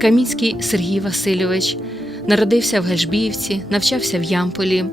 Камінський Сергій Васильович народився в Гальжбіївці, навчався в Ямполі.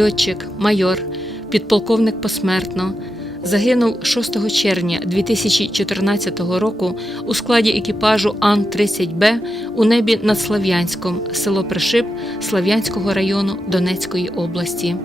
Льотчик, майор, підполковник посмертно. Загинув 6 червня 2014 року у складі екіпажу Ан-30Б у небі над Слав'янськом, село Пришип Слав'янського району Донецької області.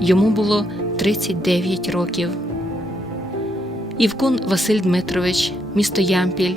Йому було 39 років. Івкун Василь Дмитрович, місто Ямпіль,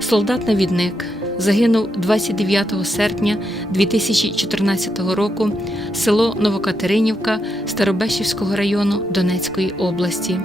солдат-навідник, загинув 29 серпня 2014 року, село Новокатеринівка Старобещівського району Донецької області.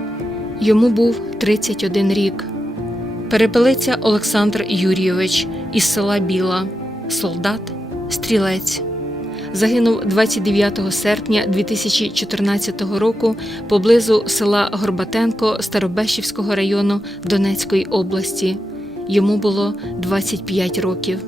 Йому був 31 рік. Перепелиця Олександр Юрійович із села Біла, солдат, стрілець. Загинув 29 серпня 2014 року поблизу села Горбатенко Старобещівського району Донецької області. Йому було 25 років.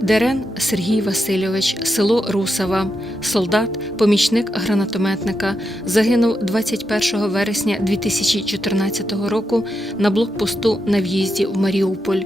Дерен Сергій Васильович, село Русава, солдат, помічник гранатометника, загинув 21 вересня 2014 року на блокпосту на в'їзді в Маріуполь.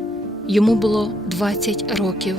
Йому було 20 років.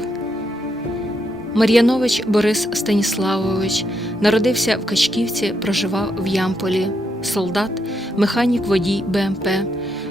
Мар'янович Борис Станіславович народився в Качківці, проживав в Ямполі. Солдат, механік водій БМП.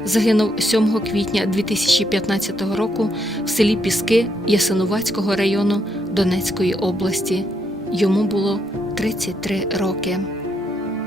Загинув 7 квітня 2015 року в селі Піски Ясинувацького району Донецької області. Йому було 33 роки.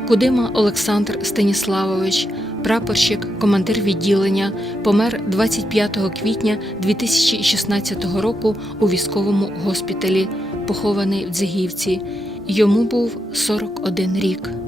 Кудима Олександр Станіславович, прапорщик, командир відділення, помер 25 квітня 2016 року у військовому госпіталі, похований в Дзигівці. Йому був 41 рік.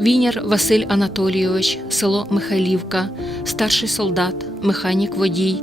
Віняр Василь Анатолійович, село Михайлівка, старший солдат, механік водій,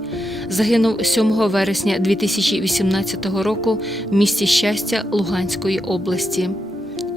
загинув 7 вересня 2018 року в місті щастя Луганської області.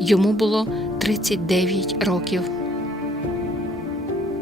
Йому було 39 років.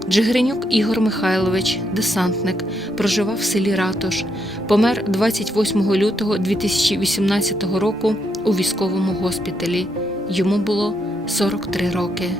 Джигринюк Ігор Михайлович, десантник, проживав в селі Ратош, помер 28 лютого 2018 року у військовому госпіталі. Йому було 43 роки.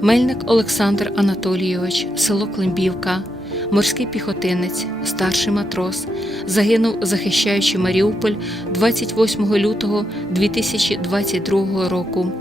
Мельник Олександр Анатолійович, село Климбівка, морський піхотинець, старший матрос, загинув, захищаючи Маріуполь 28 лютого 2022 року.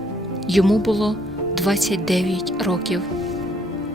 Йому було 29 років.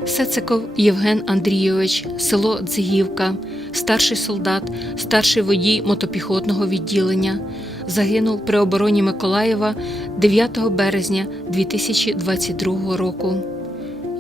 Сециков Євген Андрійович, село Дзигівка, старший солдат, старший водій мотопіхотного відділення, загинув при обороні Миколаєва 9 березня 2022 року.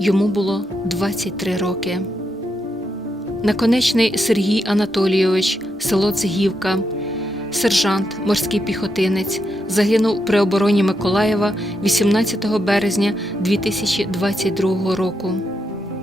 Йому було 23 роки. Наконечний Сергій Анатолійович, село Дзигівка, сержант, морський піхотинець, загинув при обороні Миколаєва 18 березня 2022 року.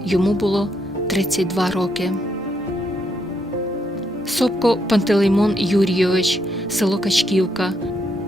Йому було 32 роки. Сопко Пантелеймон Юрійович, село Качківка,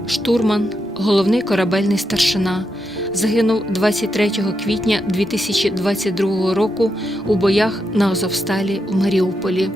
штурман, головний корабельний старшина, загинув 23 квітня 2022 року у боях на Азовсталі у Маріуполі.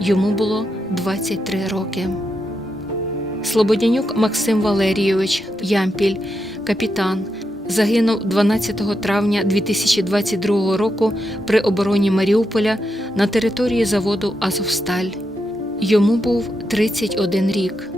Йому було 23 роки. Слободянюк Максим Валерійович, Ямпіль, капітан, загинув 12 травня 2022 року при обороні Маріуполя на території заводу Азовсталь. Йому був 31 рік.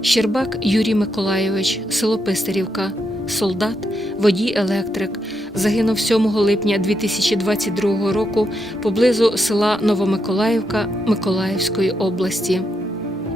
Щербак Юрій Миколайович, село Писарівка, солдат, водій електрик, загинув 7 липня 2022 року поблизу села Новомиколаївка Миколаївської області.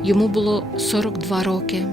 Йому було 42 роки.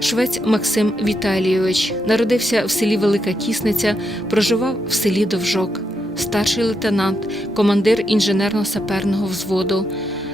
Швець Максим Віталійович народився в селі Велика Кісниця, проживав в селі Довжок, старший лейтенант, командир інженерно-саперного взводу.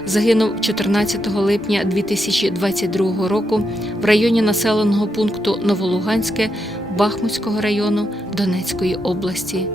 Загинув 14 липня 2022 року в районі населеного пункту Новолуганське Бахмутського району Донецької області.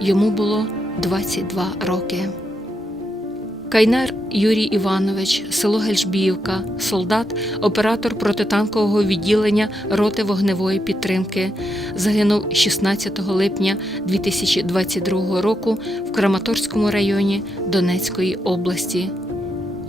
Йому було 22 роки. Кайнер Юрій Іванович, село Гельжбіївка, солдат, оператор протитанкового відділення роти вогневої підтримки, загинув 16 липня 2022 року в Краматорському районі Донецької області.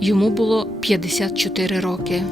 Йому було 54 роки.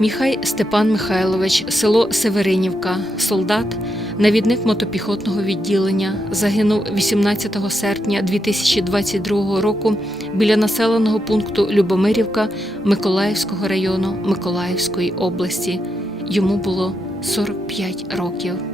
Міхай Степан Михайлович, село Северинівка, солдат, навідник мотопіхотного відділення, загинув 18 серпня 2022 року біля населеного пункту Любомирівка Миколаївського району Миколаївської області. Йому було 45 років.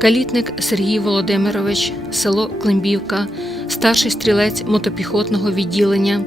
Калітник Сергій Володимирович, село Климбівка, старший стрілець мотопіхотного відділення,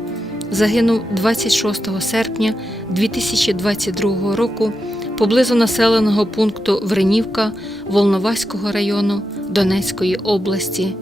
загинув 26 серпня 2022 року поблизу населеного пункту Вренівка Волноваського району Донецької області.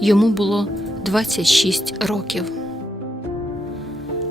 Йому було 26 років.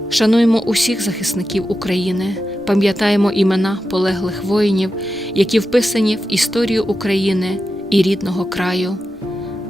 Шануємо усіх захисників України, пам'ятаємо імена полеглих воїнів, які вписані в історію України і рідного краю.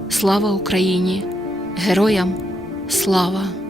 Слава Україні! Героям слава!